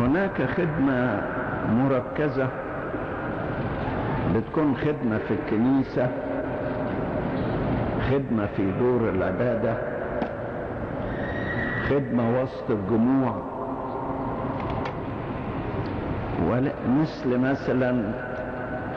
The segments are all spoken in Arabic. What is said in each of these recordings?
هناك خدمة مركزة بتكون خدمة في الكنيسة خدمة في دور العبادة خدمة وسط الجموع. مثل مثلا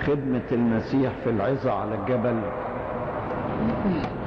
خدمة المسيح في العظة على الجبل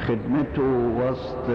خدمته وسط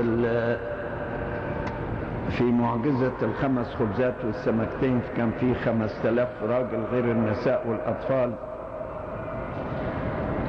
في معجزة الخمس خبزات والسمكتين كان في خمس تلاف راجل غير النساء والأطفال.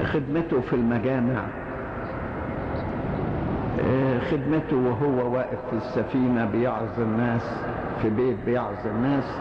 خدمته في المجامع. خدمته وهو واقف في السفينة بيعظ الناس في بيت بيعظ الناس.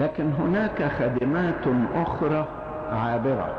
لكن هناك خدمات أخرى عابرة.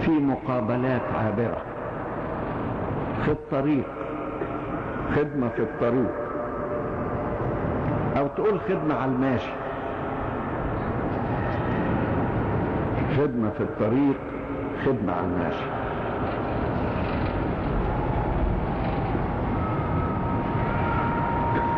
في مقابلات عابرة. في الطريق. خدمة في الطريق. أو تقول خدمة على الماشي. خدمة في الطريق خدمة على الماشي.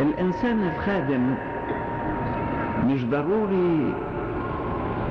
الإنسان الخادم مش ضروري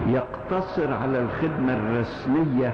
يقتصر على الخدمة الرسمية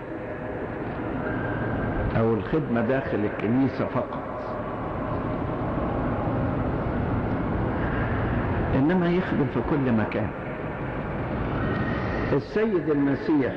أو الخدمة داخل الكنيسة فقط. إنما يخدم في كل مكان. السيد المسيح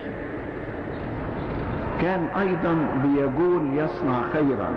كان أيضا بيقول يصنع خيرا.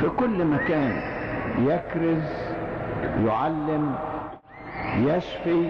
في كل مكان يكرز يعلم يشفي.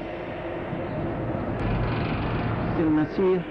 المسيح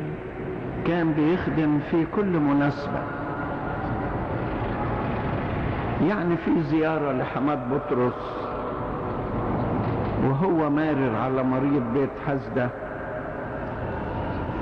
كان بيخدم في كل مناسبة. يعني في زيارة لحماد بطرس وهو مارر على مريض بيت حسدة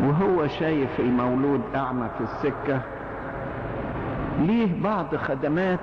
وهو شايف المولود أعمى في السكة. ليه بعض خدمات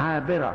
عابرة؟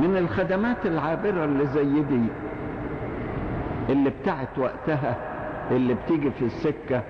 من الخدمات العابرة اللي زي دي اللي بتاعت وقتها اللي بتيجي في السكة.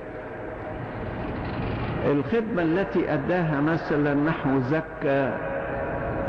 الخدمة التي أداها مثلا نحو زكا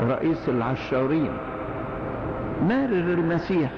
رئيس العشارين مارر المسيح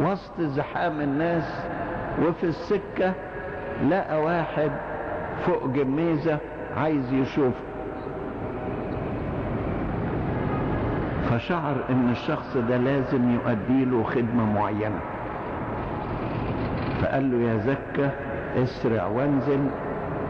وسط زحام الناس وفي السكة لقى واحد فوق جميزة عايز يشوفه. فشعر إن الشخص ده لازم يؤدي له خدمة معينة. فقال له يا زكة اسرع وانزل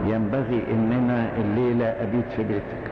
ينبغي إننا الليلة أبيت في بيتك.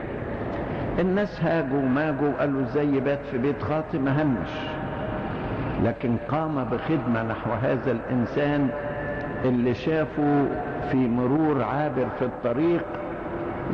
الناس هاجوا وماجوا قالوا إزاي يبات في بيت خاطي ما همش لكن قام بخدمة نحو هذا الإنسان اللي شافه في مرور عابر في الطريق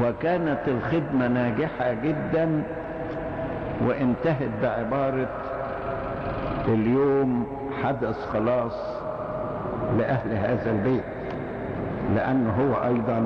وكانت الخدمة ناجحة جدا وانتهت بعبارة اليوم حدث خلاص لأهل هذا البيت لأنه هو أيضا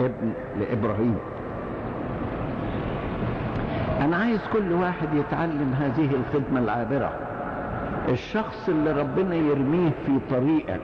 ابن لإبراهيم. أنا عايز كل واحد يتعلم هذه الخدمة العابرة. الشخص اللي ربنا يرميه في طريقك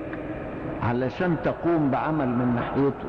علشان تقوم بعمل من ناحيته.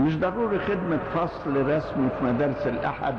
مش ضروري خدمة فصل رسمي في مدارس الأحد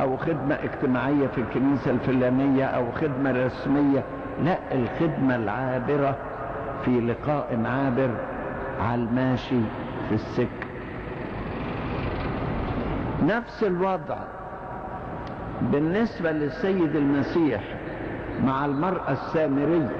أو خدمة اجتماعية في الكنيسة الفلانية أو خدمة رسمية. لا الخدمة العابرة في لقاء عابر على الماشي في السكة. نفس الوضع بالنسبة للسيد المسيح مع المرأة السامرية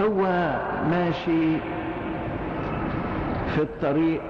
هو ماشي في الطريق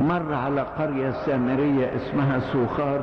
مر على قرية سامرية اسمها سوخار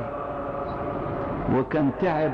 وكان تعب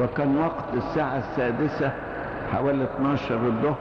وكان وقت الساعة السادسة حوالي 12 الظهر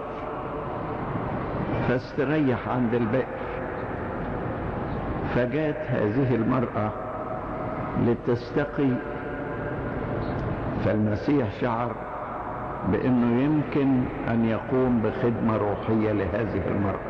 فاستريح عند البئر فجاءت هذه المرأة لتستقي. فالمسيح شعر بأنه يمكن أن يقوم بخدمة روحية لهذه المرأة.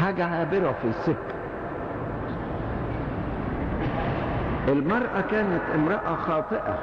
حاجة عابرة في السكة. المرأة كانت امرأة خاطئة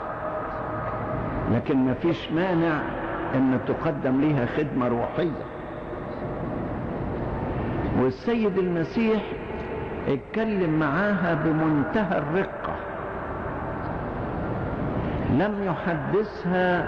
لكن ما فيش مانع إن تقدم لها خدمة روحية. والسيد المسيح اتكلم معاها بمنتهى الرقة. لم يحدثها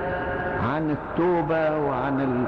عن التوبة وعن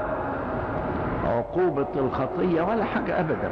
عقوبة الخطية ولا حاجة أبدا.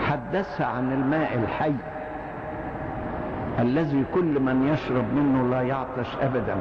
حدثها عن الماء الحي الذي كل من يشرب منه لا يعطش أبدا.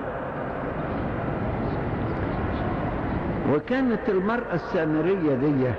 وكانت المرأة السامرية دي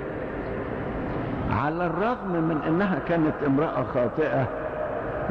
على الرغم من إنها كانت امرأة خاطئة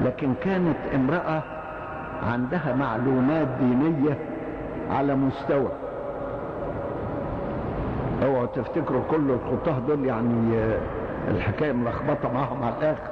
لكن كانت امرأة عندها معلومات دينية على مستوى. اوعوا تفتكروا كل الخطاه دول يعني الحكاية ملخبطة معاهم على الآخر.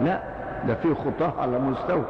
لا ده في خطاه على مستوى.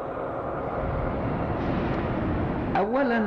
اولا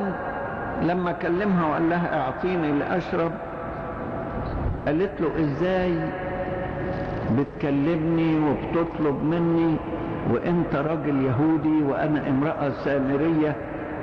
لما كلمها وقال لها اعطيني لاشرب قالت له إزاي بتكلمني وبتطلب مني وانت راجل يهودي وأنا امرأة سامرية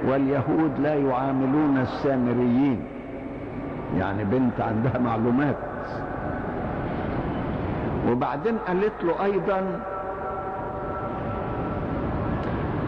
واليهود لا يعاملون السامريين. يعني بنت عندها معلومات. وبعدين قالت له أيضا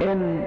إن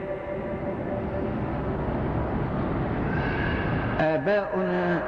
آباؤنا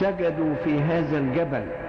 سجدوا في هذا الجبل.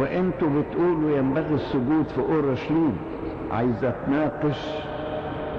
وانتوا بتقولوا ينبغي السجود في اورشليم عايزه تناقش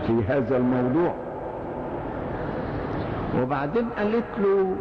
في هذا الموضوع. وبعدين قالت له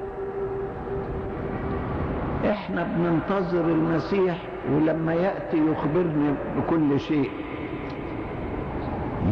إحنا بننتظر المسيح ولما يأتي يخبرني بكل شيء.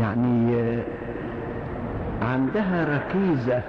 يعني عندها ركيزة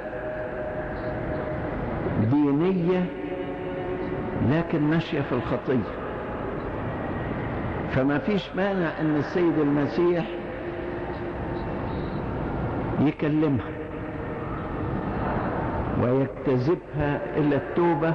دينية لكن ماشية في الخطية. فما فيش مانع إن السيد المسيح يكلمها ويجتذبها إلى التوبة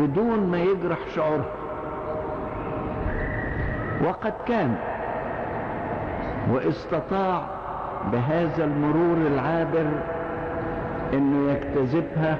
بدون ما يجرح شعورها. وقد كان واستطاع بهذا المرور العابر إنه يجتذبها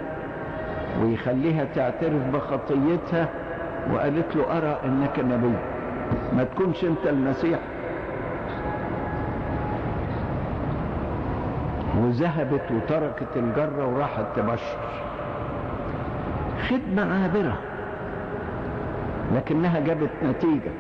ويخليها تعترف بخطيتها وقالت له أرى إنك نبي. ما تكونش انت المسيح. وذهبت وتركت الجرة وراحت تبشر. خدمة عابرة. لكنها جابت نتيجة.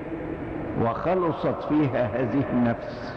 وخلصت فيها هذه النفس.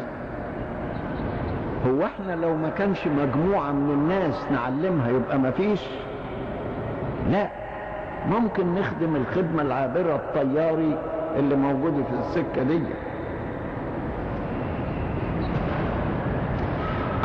هو إحنا لو ما كانش مجموعة من الناس نعلمها يبقى ما فيش؟ لا. ممكن نخدم الخدمة العابرة الطياري اللي موجودة في السكة دي.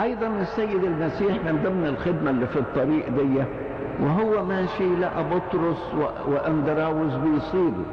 أيضا السيد المسيح من ضمن الخدمة اللي في الطريق دي وهو ماشي لقى بطرس وأندراوس بيصيدوا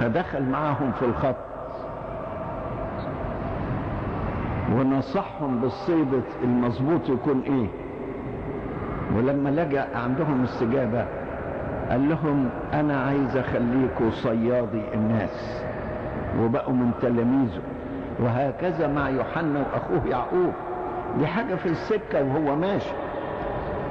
فدخل معاهم في الخط. ونصحهم بالصيد المظبوط يكون إيه. ولما لجأ عندهم استجابة قال لهم أنا عايز اخليكم صيادي الناس وبقوا من تلاميذه وهكذا مع يوحنا وأخوه يعقوب دي حاجة في السكة وهو ماشي.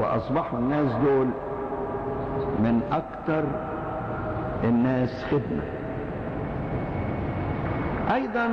وأصبحوا الناس دول من أكتر الناس خدمة. أيضا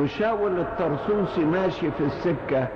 وشاول الطرسوسي ماشي في السكة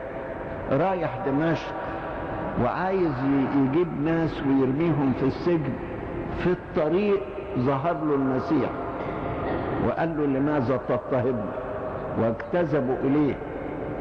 رايح دمشق وعايز يجيب ناس ويرميهم في السجن في الطريق ظهر له المسيح. وقال له لماذا تضطهدنا واجتذبوا إليه.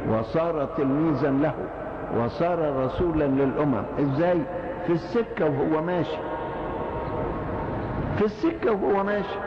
وصار تلميذا له. وصار رسولا للأمم. إزاي؟ في السكة وهو ماشي. في السكة وهو ماشي.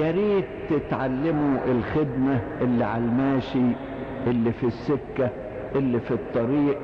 يا ريت تتعلموا الخدمة اللي على الماشي اللي في السكة اللي في الطريق.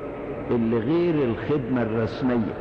اللي غير الخدمة الرسمية.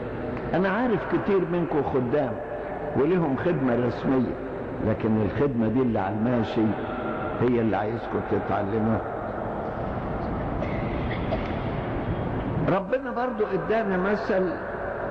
أنا عارف كتير منكم خدام ولهم خدمة رسمية لكن الخدمة دي اللي على الماشي هي اللي عايزكم تتعلموها. ربنا برضو إدانا مثل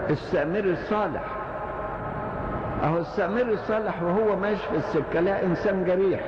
السامر الصالح. أهو السامر الصالح وهو ماشي في السكة لا إنسان جريح.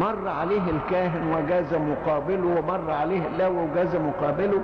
مر عليه الكاهن وجاز مقابله ومر عليه اللاوي وجاز مقابله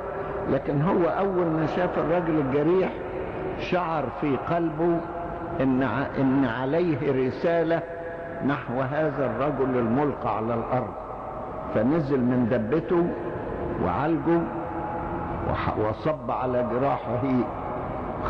لكن هو أول ما شاف الرجل الجريح شعر في قلبه إن, إن عليه رسالة نحو هذا الرجل الملقى على الأرض. فنزل من دبته وعالجه وصب على جراحه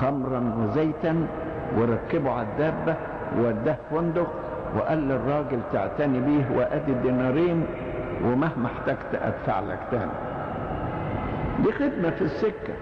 خمرا وزيتا وركبه على الدابة ووداه فندق وقال للراجل تعتني بيه وأدي الدينارين ومهما احتجت أدفع لك تاني. دي خدمة في السكة.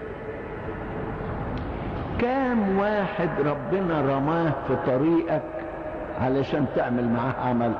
كام واحد ربنا رماه في طريقك علشان تعمل معاه عمل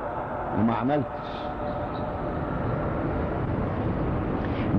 وما عملتش؟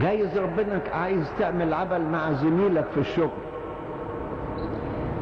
جايز ربنا عايز تعمل عمل مع زميلك في الشغل.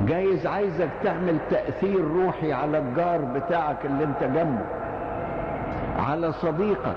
جايز عايزك تعمل تأثير روحي على الجار بتاعك اللي انت جنبه. على صديقك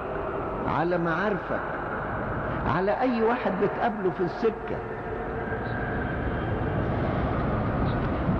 على معارفك على أي واحد بتقابله في السكة.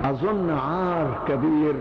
أظن عار كبير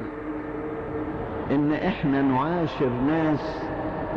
إن إحنا نعاشر ناس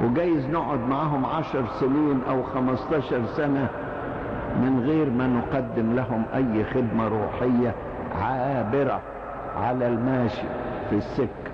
وجايز نقعد معاهم عشر سنين أو خمستاشر سنة من غير ما نقدم لهم أي خدمة روحية. عابرة على الماشي في السكة.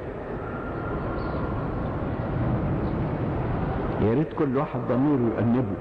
يا ريت كل واحد ضميره يأنبه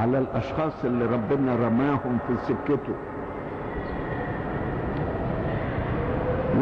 على الأشخاص اللي ربنا رماهم في سكته.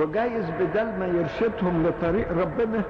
وجايز بدل ما يرشدهم لطريق ربنا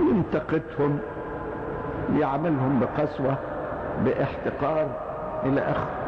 ينتقدهم يعملهم بقسوة باحتقار إلى آخره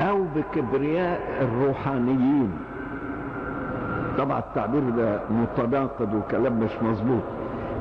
أو بكبرياء الروحانيين. طبعا التعبير ده متناقض وكلام مش مظبوط.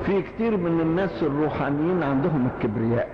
في كتير من الناس الروحانيين عندهم الكبرياء.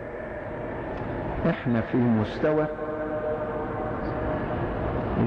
إحنا في مستوى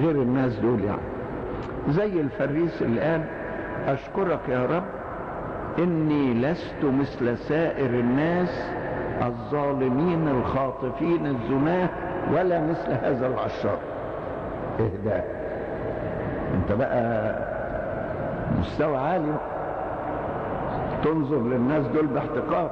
غير الناس دول يعني. زي الفريس اللي قال أشكرك يا رب إني لست مثل سائر الناس الظالمين الخاطفين الزناة ولا مثل هذا العشار ده؟ أنت بقى مستوى عالي. تنظر للناس دول باحتقار.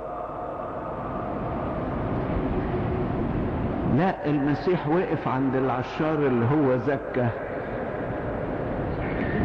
لا المسيح وقف عند العشار اللي هو زكى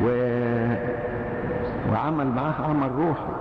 و... وعمل معاه عمل روحي.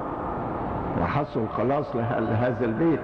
وحصل خلاص لهذا البيت.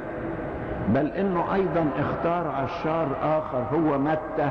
بل إنه أيضا اختار عشار آخر هو متى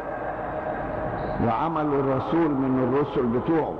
وعملوا الرسول من الرسل بتوعه.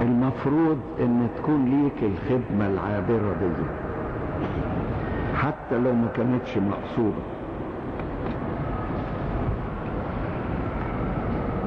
المفروض إن تكون ليك الخدمة العابرة دي. حتى لو ما كانتش مقصودة.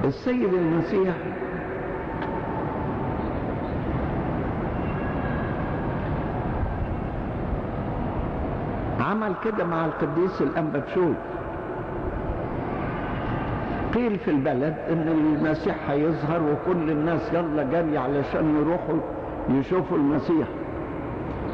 السيد المسيح عمل كده مع القديس الأنبا بشوي قيل في البلد إن المسيح هيظهر وكل الناس يلا جري علشان يروحوا يشوفوا المسيح.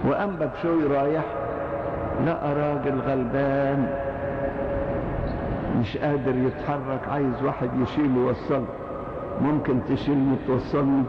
وأنبا بشوي رايح لقى راجل غلبان مش قادر يتحرك عايز واحد يشيله يوصله. ممكن تشيلني توصلني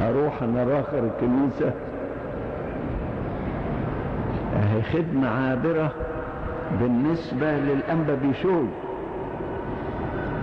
هروح أنا راخر الكنيسة. خدمة عابرة بالنسبة للأنبا بيشوي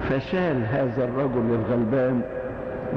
فشال هذا الرجل الغلبان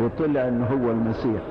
وطلع ان هو المسيح.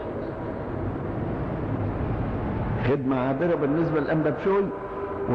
خدمة عابرة بالنسبة للأنبا بشوي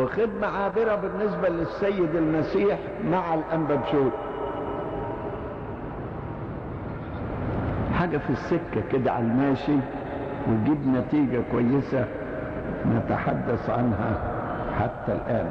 وخدمة عابرة بالنسبة للسيد المسيح مع الأنبا بشوي حاجة في السكة كده على الماشي وتجيب نتيجة كويسة نتحدث عنها. حتى الآن.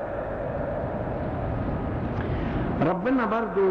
ربنا برضو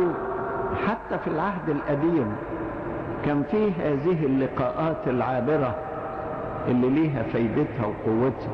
حتى في العهد القديم كان فيه هذه اللقاءات العابرة اللي ليها فايدتها وقوتها.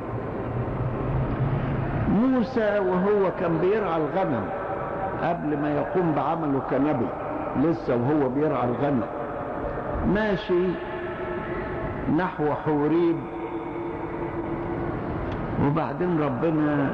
موسى وهو كان بيرعى الغنم قبل ما يقوم بعمله كنبي لسه وهو بيرعى الغنم. ماشي نحو حوريب وبعدين ربنا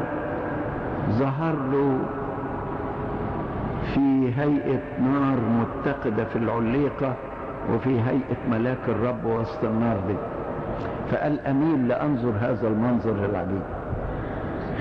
ظهر له في هيئة نار متقدة في العليقة وفي هيئة ملاك الرب وسط النار دي. فقال أميل لأنظر هذا المنظر العجيب.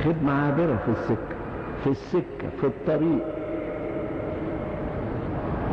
خدمة عابرة في السكة في السكة في الطريق.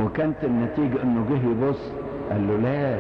وكانت النتيجة إنه جه يبص قال له لا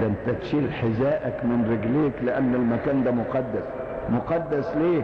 ده أنت تشيل حذائك من رجليك لأن المكان ده مقدس. مقدس ليه؟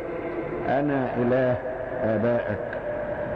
أنا إله آبائك.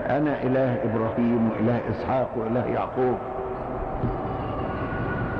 أنا إله إبراهيم واله إسحاق واله يعقوب.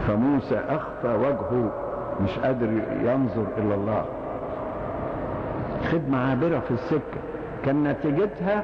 فموسى أخفى وجهه مش قادر ينظر إلى الله. خدمة عابرة في السكة. كان نتيجتها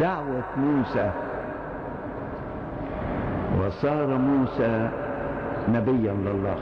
دعوة موسى. وصار موسى نبيا لله.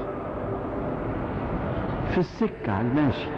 في السكة على الماشي.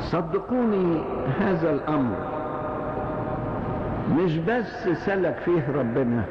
صدقوني هذا الأمر. مش بس سلك فيه ربنا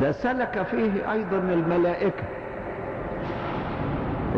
ده سلك فيه أيضا الملائكة.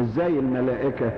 إزاي الملائكة؟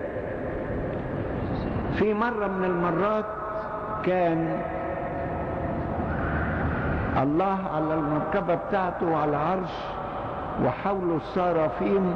في مرة من المرات كان الله على المركبة بتاعته وعلى العرش وحوله السارافين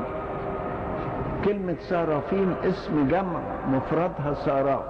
كلمة سارافين اسم جمع مفردها ساراف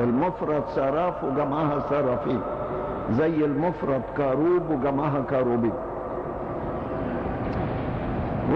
المفرد ساراف وجمعها سارافين زي المفرد كاروب وجمعها كاروبين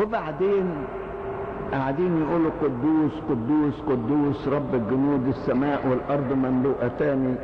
وبعدين قاعدين يقولوا قدوس قدوس قدوس رب الجنود السماء والأرض مملوءتان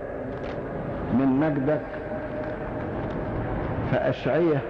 من مجدك. فأشعيه.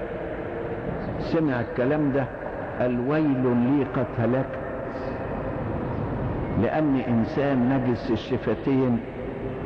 سمع الكلام ده الويل لي قد هلكت لاني إنسان نجس الشفتين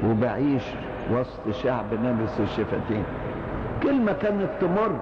وبعيش وسط شعب نجس الشفتين. كلمة كانت تمر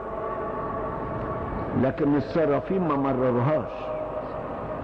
لكن الصرافين ما مرروهاش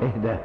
إيه ده؟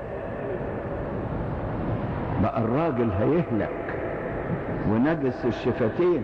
بقى الراجل هيهلك ونجس الشفتين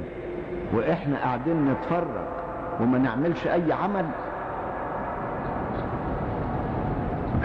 وإحنا قاعدين نتفرج. وما نعملش أي عمل.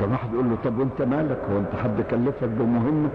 كان واحد يقول له طب وأنت مالك؟ هو أنت حد كلفك بمهمه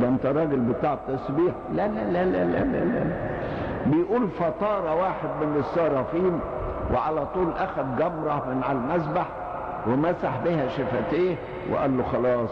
ده أنت راجل بتاع تسبيح. لا لا لا لا لا لا, لا. بيقول فطار واحد من الصرافين وعلى طول أخذ جمره من على المذبح ومسح بها شفتيه وقال له خلاص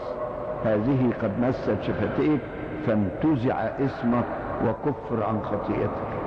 هذه قد مست شفتيك فانتزع اسمك وكفر عن خطيئتك.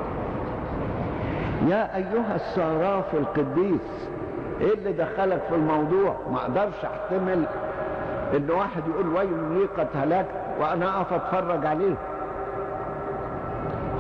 يا أيها الصراف القديس إيه اللي دخلك في الموضوع؟ ما أقدرش أحتمل إن واحد يقول ويل لي قد هلكت وأنا أقف أتفرج عليه.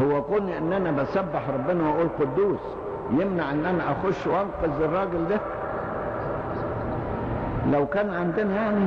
هو كون إن أنا بسبح ربنا وأقول قدوس يمنع إن أنا أخش وأنقذ الراجل ده؟ لو كان عندنا يعني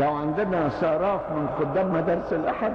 لو عندنا صراف من خدام مدارس الأحد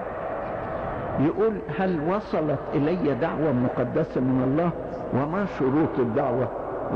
يقول هل وصلت إلي دعوة مقدسة من الله؟ وما شروط الدعوة؟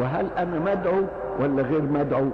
وهل أنا مدعو ولا غير مدعو؟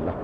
الله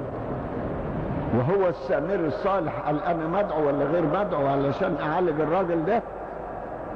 وهو السامر الصالح قال أنا مدعو ولا غير مدعو علشان أعالج الراجل ده؟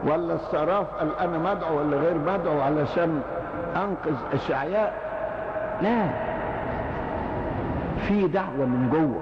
ولا الصراف قال أنا مدعو ولا غير مدعو علشان أنقذ أشعياء؟ لا. في دعوة من جوه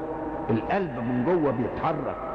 القلب من جوه بيتحرك.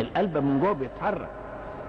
القلب من جوه بيتحرك.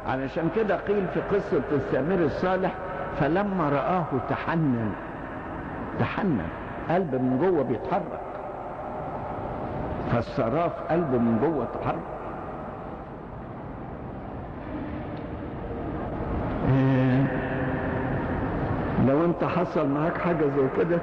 علشان كده قيل في قصة السامر الصالح فلما رآه تحنن تحنن قلب من جوه بيتحرك. فالصراف قلبه من جوه اتحرك إيه لو انت حصل معاك حاجة زي كده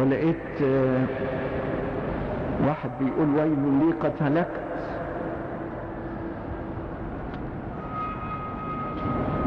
ولقيت آه واحد بيقول ويل لي قد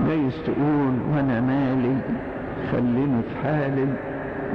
جايز تقول وأنا مالي. خليني في حالي.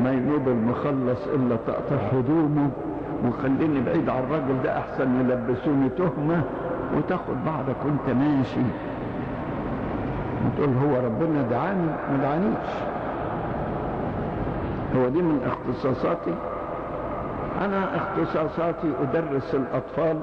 ما ينوب المخلص إلا تقطع هدومه وخليني بعيد عن الراجل ده أحسن يلبسوني تهمة وتاخد بعضك وأنت ماشي. وتقول هو ربنا دعاني ما دعانيش. هو دي من اختصاصاتي. أنا اختصاصاتي أدرس الأطفال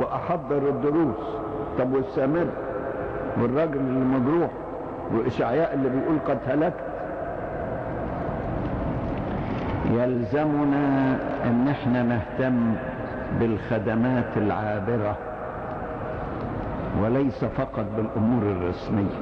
وأحضر الدروس. طب والسامر؟ والراجل اللي مجروح واشعياء اللي بيقول قد هلكت. يلزمنا أن إحنا نهتم بالخدمات العابرة وليس فقط بالأمور الرسمية.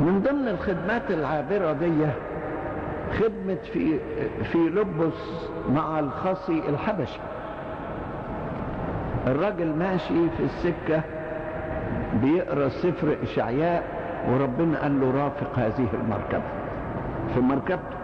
من ضمن الخدمات العابرة دي خدمة في في لبس مع الخصي الحبشي. الراجل ماشي في السكة بيقرأ سفر إشعياء وربنا قال له رافق هذه المركبة. في مركبته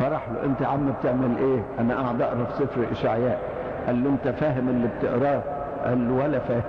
فرح له أنت يا عم بتعمل إيه؟ أنا قاعد أقرأ في سفر إشعياء. قال له أنت فاهم اللي بتقراه؟ قال له ولا فاهم.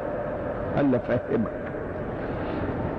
قال له فاهمك.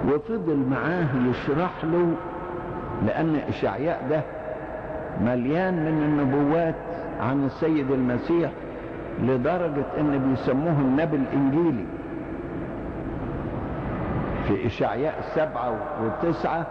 وفضل معاه يشرح له لأن إشعياء ده مليان من النبوات عن السيد المسيح لدرجة إن بيسموه النبي الإنجيلي. في إشعياء سبعة وتسعة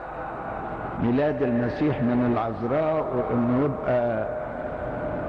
ميلاد المسيح من العذراء وانه يبقى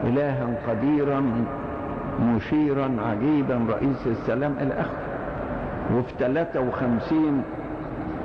الها قديرا مشيرا عجيبا رئيس السلام إلى اخره وفي 53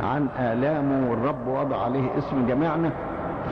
عن آلامه والرب وضع عليه اسم جميعنا.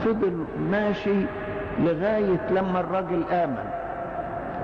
فضل ماشي لغاية لما الراجل آمن.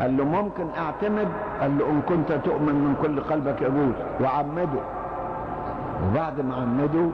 قال له ممكن اعتمد قال له ان كنت تؤمن من كل قلبك يجوز وعمده. وبعد ما عمده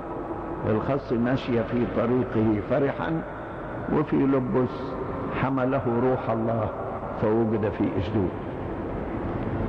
الخص ماشية في طريقه فرحا وفي لبس حمله روح الله فوجد في اشدود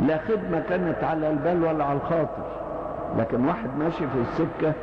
لا خدمة كانت على البال ولا على الخاطر. لكن واحد ماشي في السكة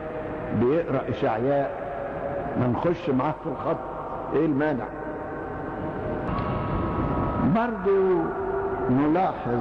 بيقرأ إشعياء ما نخش معاه في الخط إيه المانع؟ برضو نلاحظ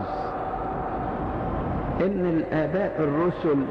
إن الآباء الرسل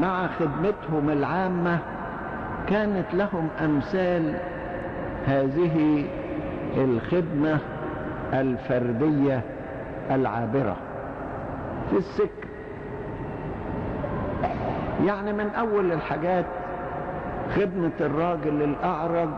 مع خدمتهم العامة كانت لهم أمثال هذه الخدمة الفردية العابرة في السكة. يعني من أول الحاجات خدمة الراجل الأعرج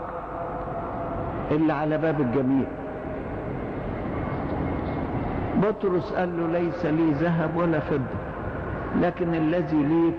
اللي على باب الجميع. بطرس قال له ليس لي ذهب ولا فضة لكن الذي ليك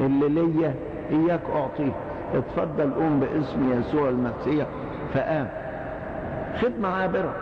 اللي ليا إياك أعطيه. اتفضل قوم باسم يسوع المسيح. فقام. خدمة عابرة.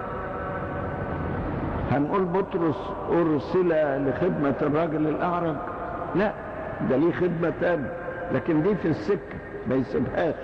هنقول بطرس أرسل لخدمة الراجل الأعرج؟ لا ده ليه خدمة تانية لكن دي في السكة ما يسيبهاش.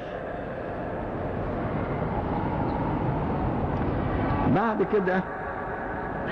بعد كده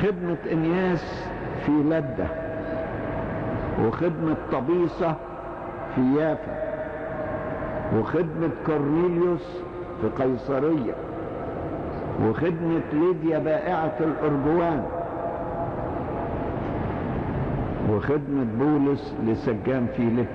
خدمة إنياس في لدة وخدمة طبيصة في يافا وخدمة كورنيليوس في قيصرية وخدمة ليديا بائعة الأرجوان وخدمة بولس لسجان فيليب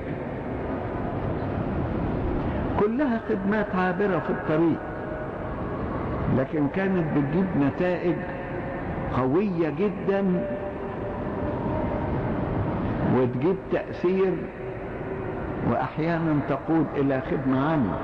كلها خدمات عابرة في الطريق لكن كانت بتجيب نتائج قوية جدا وتجيب تأثير وأحيانا تقود إلى خدمة عامة.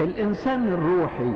الإنسان الروحي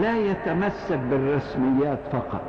لا يتمسك بالرسميات فقط.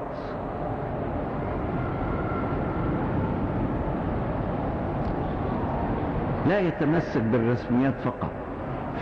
لا يتمسك بالرسميات فقط.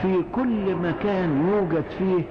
في كل مكان يوجد فيه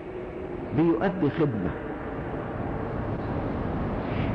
بيؤدي خدمة.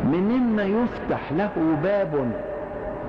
منين ما يفتح له باب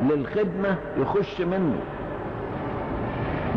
للخدمة يخش منه.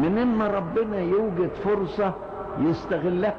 منين ما ربنا يوجد فرصة يستغلها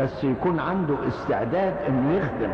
بس يكون عنده استعداد إنه يخدم.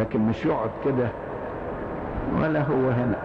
لكن مش يقعد كده ولا هو هنا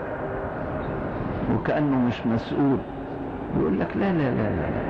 وكأنه مش مسؤول. يقول لك لا لا لا لا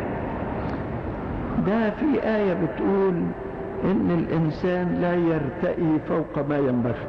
ده في آية بتقول إن الإنسان لا يرتقي فوق ما ينبغي.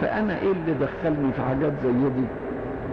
فأنا إيه اللي دخلني في حاجات زي دي؟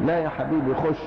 لا يا حبيبي خش.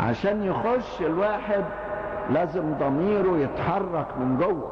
عشان يخش الواحد لازم ضميره يتحرك من جوه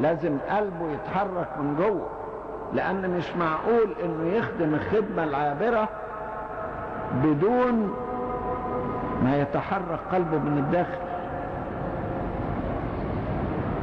لازم قلبه يتحرك من جوه لأن مش معقول إنه يخدم الخدمة العابرة بدون ما يتحرك قلبه من الداخل.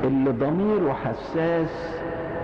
اللي ضميره حساس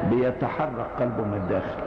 بيتحرك قلبه من الداخل.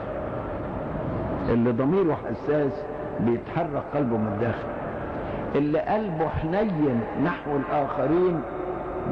اللي ضميره حساس بيتحرك قلبه من الداخل. اللي قلبه حنين نحو الآخرين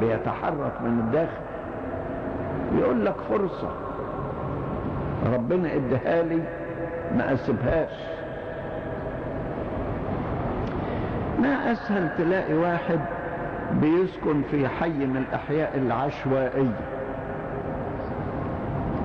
بيتحرك من الداخل. يقول لك فرصة. ربنا اديها لي ما أسيبهاش. ما أسهل تلاقي واحد بيسكن في حي من الأحياء العشوائية؟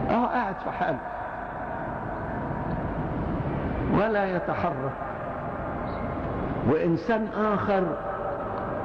آه قاعد في حاله. ولا يتحرك. وإنسان آخر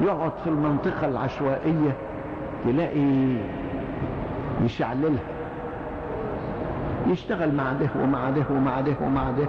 يقعد في المنطقة العشوائية تلاقي يشعللها. يشتغل مع ده ومع ده ومع ده ومع ده.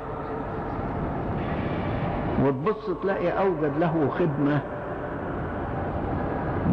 وتبص تلاقي أوجد له خدمة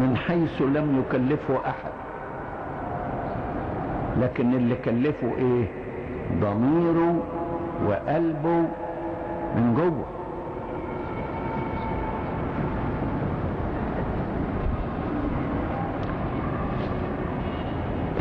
من حيث لم يكلفه أحد. لكن اللي كلفه إيه؟ ضميره وقلبه من جوه.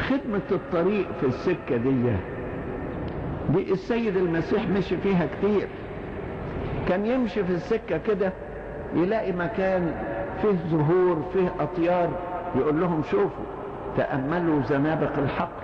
خدمة الطريق في السكة دي دي السيد المسيح مشي فيها كتير. كان يمشي في السكة كده يلاقي مكان فيه زهور فيه أطيار يقول لهم شوفوا تأملوا زنابق الحقل.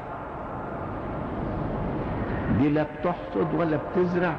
دي لا بتحصد ولا بتزرع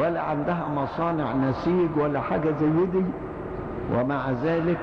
ولا عندها مصانع نسيج ولا حاجة زي دي. ومع ذلك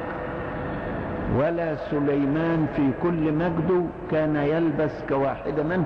ولا سليمان في كل مجده كان يلبس كواحدة منه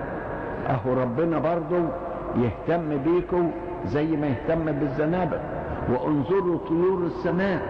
أهو ربنا برضو يهتم بيكم زي ما يهتم بالزنابق وانظروا طيور السماء.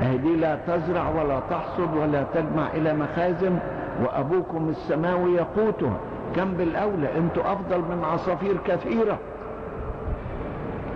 هذه لا تزرع ولا تحصد ولا تجمع إلى مخازن وأبوكم السماوي يقوتها. كم بالأولى أنتوا أفضل من عصافير كثيرة.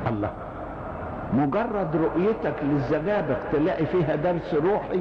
الله مجرد رؤيتك للزجاجة تلاقي فيها درس روحي.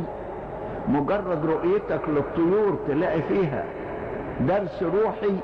مجرد رؤيتك للطيور تلاقي فيها درس روحي.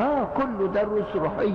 آه كله دروس روحي.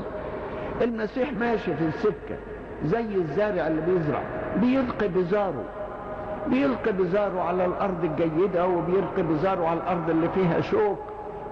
المسيح ماشي في السكة زي الزارع اللي بيزرع بيلقي بزاره بيلقي بزاره على الأرض الجيدة وبيلقي بزاره على الأرض اللي فيها شوك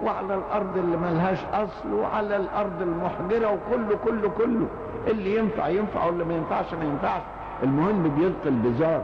وعلى الأرض اللي ملهاش أصل وعلى الأرض المحجرة وكله كله كله. اللي ينفع ينفع واللي ما ينفعش ما ينفعش. المهم بيلقي البزار.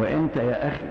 وإنت يا أخي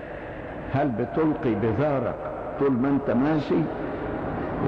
هل بتلقي بذارك طول ما أنت ماشي؟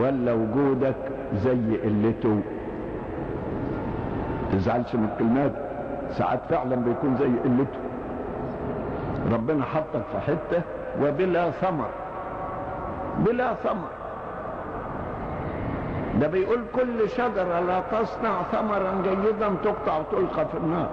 ولا وجودك زي قلته تزعلش من الكلمات. ساعات فعلا بيكون زي قلته ربنا حطك في حتة وبلا ثمر. بلا ثمر. ده بيقول كل شجرة لا تصنع ثمرا جيدا تقطع وتلقى في النار.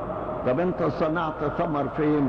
طب انت صنعت ثمر فين؟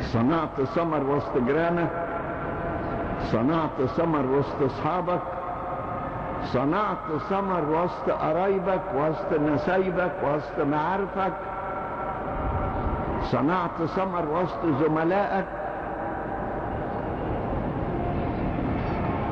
صنعت ثمر وسط جيرانك. صنعت ثمر وسط أصحابك صنعت ثمر وسط قرايبك وسط نسايبك وسط معارفك صنعت ثمر وسط زملائك.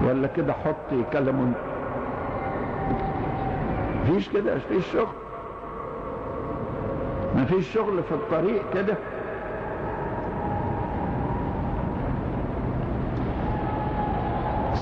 ولا كده حط يكلمون مفيش كده مفيش شغل. مفيش شغل في الطريق كده.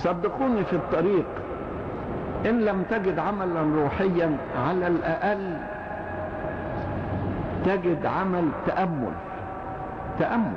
صدقوني في الطريق. إن لم تجد عملا روحيا على الأقل تجد عمل تأمل. تأمل.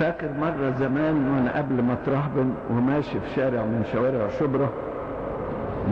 فاكر مرة زمان وأنا قبل ما اترهبن وماشي في شارع من شوارع شبرا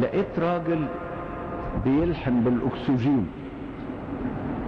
لقيت راجل بيلحم بالأكسجين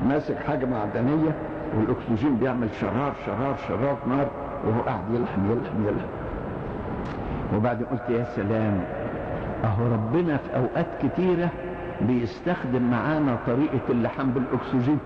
ماسك حاجة معدنية والأكسجين بيعمل شرار شرار شرار نار وهو قاعد يلحم يلحم يلحم. وبعدين قلت يا سلام أهو ربنا في أوقات كتيرة بيستخدم معانا طريقة اللحام بالأكسجين.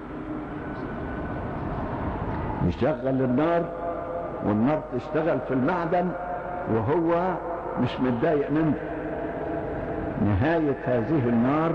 نشغل النار والنار تشتغل في المعدن وهو مش متضايق منه. نهاية هذه النار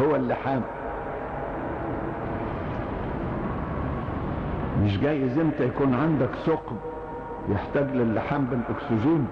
هو اللحام. مش جايز انت يكون عندك ثقب يحتاج للحام بالأكسجين.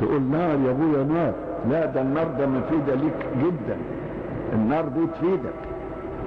تقول نار يا أبويا نار. لا ده النار ده مفيدة ليك جدا. النار دي تفيدك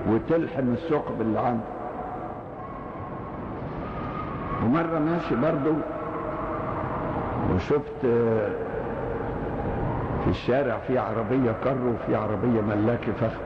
وتلحم الثقب اللي عندك. ومرة ماشي برضو وشفت في الشارع في عربية كر وفي عربية ملاكي فخم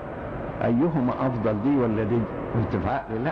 أيهما أفضل دي ولا دي؟ قلت في عقلي لا.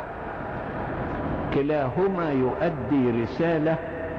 كلاهما يؤدي رسالة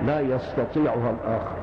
لا يستطيعها الآخر.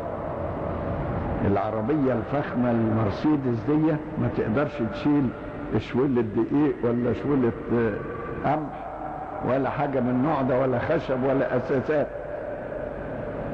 العربية الفخمة المرسيدس دي ما تقدرش تشيل شولة دقيق ولا شولة قمح ولا حاجة من النوع ده ولا خشب ولا أساسات.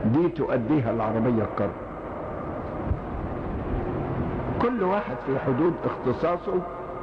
دي تؤديها العربية الكر كل واحد في حدود اختصاصه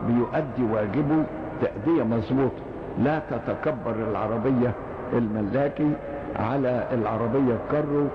بيؤدي واجبه تأدية مظبوطة. لا تتكبر العربية الملاكي على العربية الكرو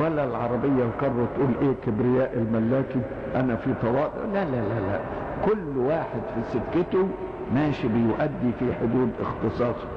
ولا العربية الكرو تقول إيه كبرياء الملاكي أنا في تواضع. لا لا لا لا. كل واحد في سكته ماشي بيؤدي في حدود اختصاصه.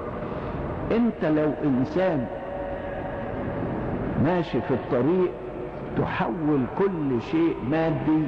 أنت لو إنسان ماشي في الطريق تحول كل شيء مادي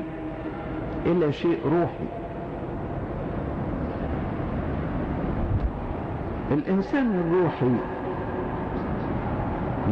إلى شيء روحي. الإنسان الروحي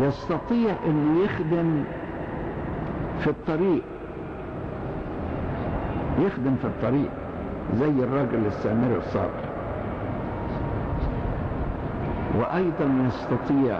يستطيع انه يخدم في الطريق يخدم في الطريق زي الراجل السامري الصالح وأيضا يستطيع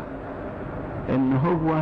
أن هو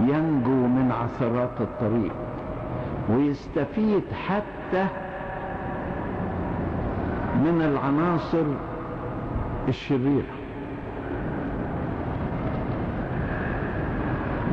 ينجو من عثرات الطريق ويستفيد حتى من العناصر الشريرة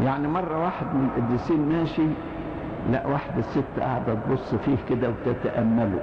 يعني مرة واحد من القديسين ماشي لأ واحدة ست قاعدة تبص فيه كده وتتأمله.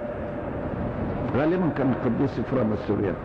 غالبا كان القديس إفرام السورياني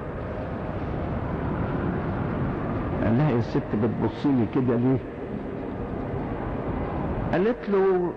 قال لها يا ست بتبصي لي كده ليه؟ قالت له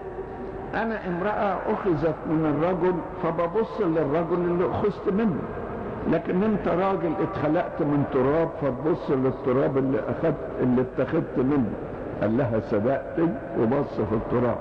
أنا امرأة أخذت من الرجل فببص للرجل اللي أخذت منه. لكن انت راجل اتخلقت من تراب فتبص للتراب اللي اخذت اللي اتخذت منه. قال لها صدقتي وبص في التراب.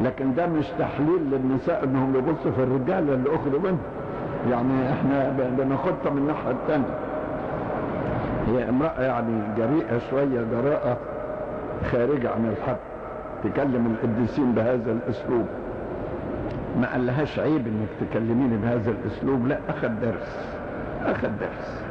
لكن ده مش تحليل للنساء إنهم يبصوا في الرجاله اللي أخذوا منه. يعني إحنا بناخدها من الناحية الثانية هي امرأة يعني جريئة شوية جراءة خارجة عن الحد تكلم القديسين بهذا الأسلوب. ما قال لهاش عيب إنك تكلميني بهذا الأسلوب. لا أخذ درس. أخذ درس.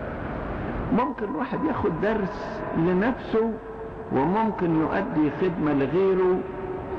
ممكن واحد ياخد درس لنفسه وممكن يؤدي خدمة لغيره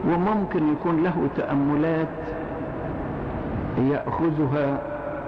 وممكن يكون له تأملات يأخذها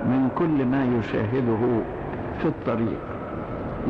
من كل ما يشاهده في الطريق.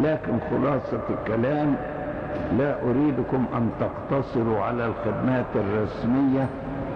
لكن خلاصة الكلام لا أريدكم أن تقتصروا على الخدمات الرسمية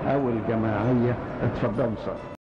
أو الجماعية. اتفضلوا صلوا